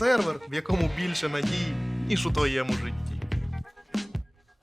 сервер, в якому більше надії, ніж у твоєму житті.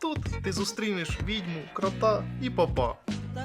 Тут ти зустрінеш відьму, крота і попа,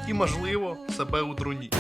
і, можливо, себе у труні.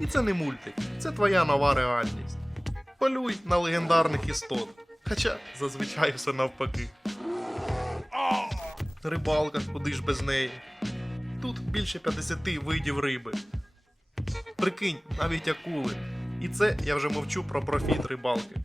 І це не мультик, це твоя нова реальність. Полюй на легендарних істот, хоча зазвичай все навпаки. Рибалка, куди ж без неї. Тут більше 50 видів риби. Прикинь, навіть акули. І це я вже мовчу про профіт рибалки.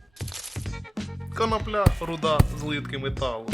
Конопля, руда, злитки металу.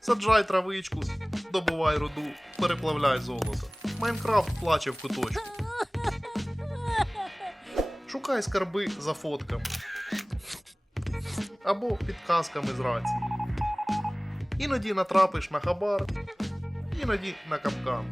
Саджай травичку, добувай руду, переплавляй золото. Майнкрафт плаче в куточку. Шукай скарби за фотками. Або підказками з рації. Іноді натрапиш на хабар, іноді на капкан.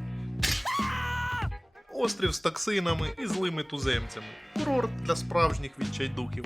Острів з токсинами і злими туземцями. Курорт для справжніх відчайдухів.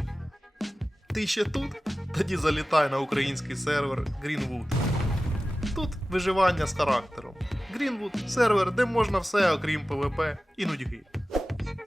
Ти ще тут? Тоді залітай на український сервер Greenwood. Тут виживання з характером. Greenwood сервер, де можна все, окрім ПВП і нудьги.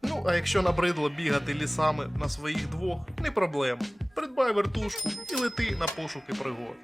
Ну, а якщо набридло бігати лісами на своїх двох, не проблема. Придбай вертушку і лети на пошуки пригод.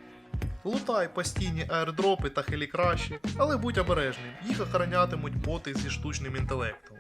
Лутай постійні аердропи та хелікраші, але будь обережним, їх охоронятимуть боти зі штучним інтелектом.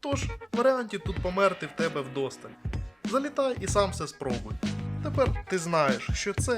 Тож, варіантів тут померти в тебе вдосталь. Залітай і сам все спробуй. Тепер ти знаєш, що це